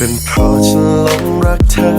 เป็นเพราะฉันหลงรักเธอ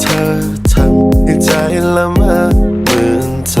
เธอทำให้ใจละเมอเหมือนใจ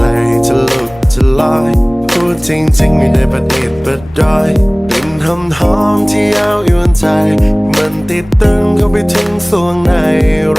จะหลุดจะลอย พูดจริงๆไม่ได้ประดิษฐ์ประดอยกลิ่นหอมหอมๆที่ยาวยวนใจ มันติดตึงเข้าไปถึงส่วงใน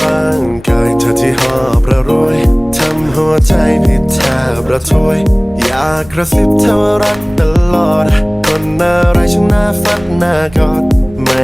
ร่างกายเธอที่หอบระรวยทำหัวใจผิดแทบระทวย อยากกระซิบเธอรักตลอด คนอะไรฉันน่าฟัดน่ากอด ไม่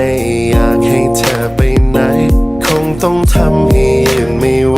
อยากให้เธอ ต้องทำให้ยืนไม่ไหว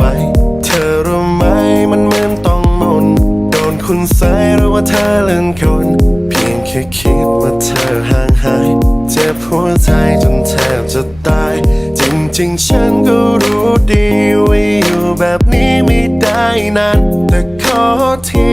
เธอรู้ไหมมันเหมือนต้องมน โดนคุณใส่หรือว่าเธอเลื่อนคนเพียงแค่คิดว่าเธอห่างหาย เจ็บหัวใจจนแทบจะตาย จริงๆ ฉันก็รู้ดีว่าอยู่แบบนี้ไม่ได้นานแต่ขอที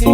อ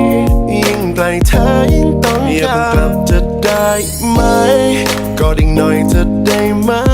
ยิ่งไกลเธอยิ่งต้องการอย่าเพิ่งกลับจะได้ไหมก็ดิ่งหน่อยจะได้ไหม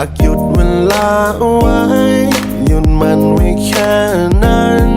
ากหยุดเวลาเอาไว้ หยุดมันไว้แค่นั้น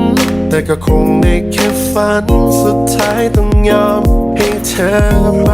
แต่ก็คงได้แค่ฝันสุดท้ายต้องยอมให้เธอไป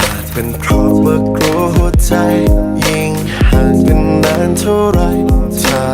อาจเป็นเพราะว่ากลัวหัวใจ ยิ่งห่างกันนานเท่าไรถ้า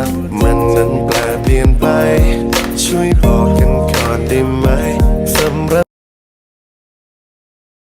มันนั้นแปลเปลี่ยนไป